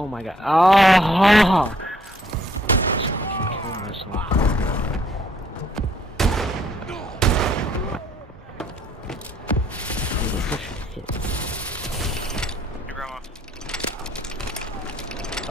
Oh my god. Ah! Just fucking kill myself. Need to push it. Your grandma.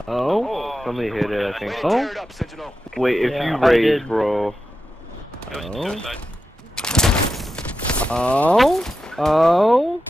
Oh? Somebody hit it, I think. Oh? Tear it up, Sentinel. Wait, if Yeah, you I raise, bro. Oh? Oh? Oh?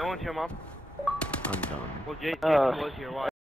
No one's here, mom. I'm done. Well, Jay, Uh. Jason was here. Why?